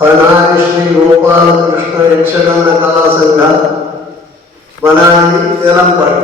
ಹೊನ್ನಾಳಿ ಶ್ರೀ ಗೋಪಾಲಕೃಷ್ಣ ಯಕ್ಷಗಾನ ಕಲಾ ಸಂಘ ಬನಾಯಿ ಯಲಂಪಾಡಿ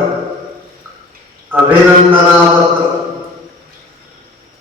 ಅಭಿನಂದನಾ ಪತ್ರ.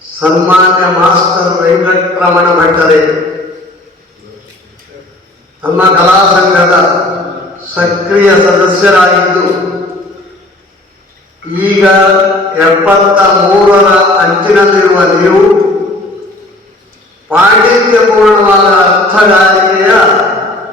ಸನ್ಮಾನ್ಯ ಮಾಸ್ಟರ್ ವೆಂಕಟರಮಣ ಭಟ್ಟರೇ ನಮ್ಮ ಕಲಾ ಸಂಘದ ಸಕ್ರಿಯ ಸದಸ್ಯರಾಗಿದ್ದು, ಈಗ ಎಪ್ಪತ್ತ ಮೂರರ ಅಂಚಿನಲ್ಲಿರುವ ನೀವು ಪಾಂಡಿತ್ಯಪೂರ್ಣವಾದ ಅರ್ಥಗಾರಿಕೆಯ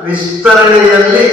ವಿಸ್ತರಣೆಯಲ್ಲಿ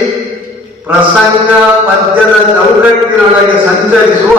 ಪ್ರಸಂಗ ಪದ್ಯದ ಚೌಕಟ್ಟಿನೊಳಗೆ ಸಂಚರಿಸುವ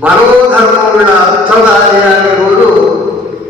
ಮನೋಧರ್ಮಗಳ ಅರ್ಥಧಾರಿಯಾಗಿರುವುದು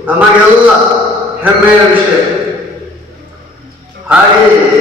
ನಮಗೆಲ್ಲ ಹೆಮ್ಮೆಯ ವಿಷಯ. ಹಾಗೆಯೇ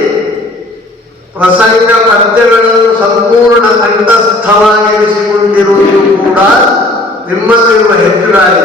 ಪ್ರಸಂಗ ಪದ್ಯಗಳನ್ನು ಸಂಪೂರ್ಣ ಕಂಠಸ್ಥವಾಗಿರಿಸಿಕೊಂಡಿರುವುದು ಕೂಡ ನಿಮ್ಮಲ್ಲಿರುವ ಹೆಚ್ಚುಗಾರಿ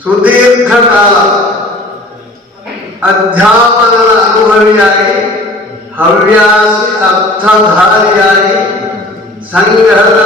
ಸುದೀರ್ಘ ಕಾಲ ಅಧ್ಯಾಪನದ ಅನುಭವಿಯಾಗಿ ಹವ್ಯಾಸಿ ಅರ್ಥಧಾರಿಯಾಗಿ ಸಂಘದ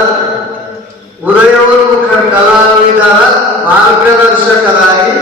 ಉದಯೋನ್ಮುಖ ಕಲಾವಿದರ ಮಾರ್ಗದರ್ಶಕರಾಗಿ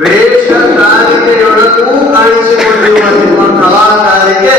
ವೇಷಗಾರಿಕೆಯೊಳಗೂ ಕಾಣಿಸಿಕೊಂಡಿರುವ ನಿಮ್ಮ ಕಲಾಕಾರಿಕೆ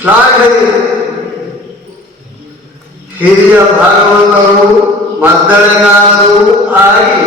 ಶ್ಲಾಘನೀಯ ಹಿರಿಯ ಭಾಗವತರು ಮದ್ದಳೆಗಾರರು ಆಗಿ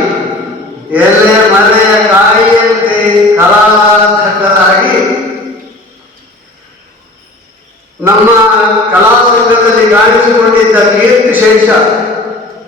ಎಲೆ ಮನೆಯ ಕಾಯಿಯಂತೆ ಕಲಾಧಕರಾಗಿ ನಮ್ಮ ಕಲಾ ಸಂಘದಲ್ಲಿ ಕಾಣಿಸಿಕೊಂಡಿದ್ದ ಕೀರ್ತಿಶೇಷ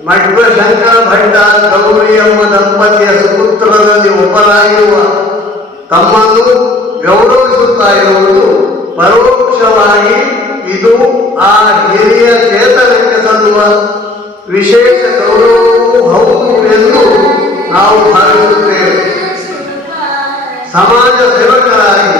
ಮಡ್ವ ಶಂಕರ ಭಟ್ಟ, ಗೌರಿಯಮ್ಮ ದಂಪತಿಯ ಸುಪುತ್ರರಲ್ಲಿ ಒಬ್ಬರಾಗಿರುವ ತಮ್ಮನ್ನು ಗೌರವಿಸುತ್ತಾ ಇರುವುದು ಪರೋಕ್ಷವಾಗಿ ಇದು ಆ ಹಿರಿಯ ಸಮಾಜ ಸೇವಕರಾಗಿ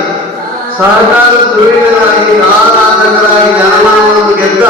ಸಹಕಾರ ಧ್ರುವೀಣರಾಗಿ ಕಲಾರಾಧಕರಾಗಿ ಜನಮಾನವನ್ನು ಗೆದ್ದ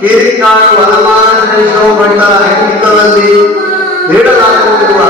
ಕಿರಿಕಾಡು ವನಮಾನ ಕೇಶವ ಭಟ್ಟರ ಅಂಕಿತದಲ್ಲಿ ನೀಡಲಾಗುತ್ತಿರುವ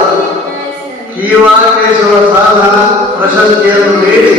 ಕೀವಾಕೇಶವ ಸಾಧನ ಪ್ರಶಸ್ತಿಯನ್ನು ನೀಡಿ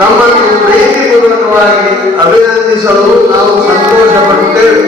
ತಮ್ಮನ್ನು ಪ್ರೀತಿಪೂರ್ವಕವಾಗಿ ಅಭಿನಂದಿಸಲು ನಾವು ಸಂತೋಷಪಡುತ್ತೇವೆ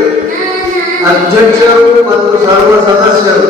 ಅಧ್ಯಕ್ಷರು ಮತ್ತು ಸರ್ವ ಸದಸ್ಯರು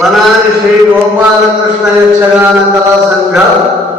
ಬನಾರಿ ಶ್ರೀ ಗೋಪಾಲಕೃಷ್ಣ ಯಕ್ಷಗಾನ ಕಲಾ ಸಂಘ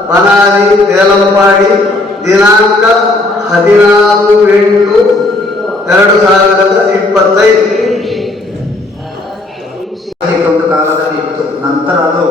ಬನಾರಿ ತೇಲಂಪಾಡಿ ದಿನಾಂಕ ಹದಿನಾರು ಎಂಟು ಎರಡು ಸಾವಿರದ ಇಪ್ಪತ್ತೈದು ಅದಕ್ಕೆ ಒಂದು ಕಾಲದಲ್ಲಿ ಇತ್ತು ನಂತರ ಅದು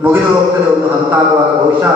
ಮುಗಿದು ಹೋಗ್ತದೆ ಒಂದು ಹಂತ ಆಗುವಾಗ ಬಹುಶಃ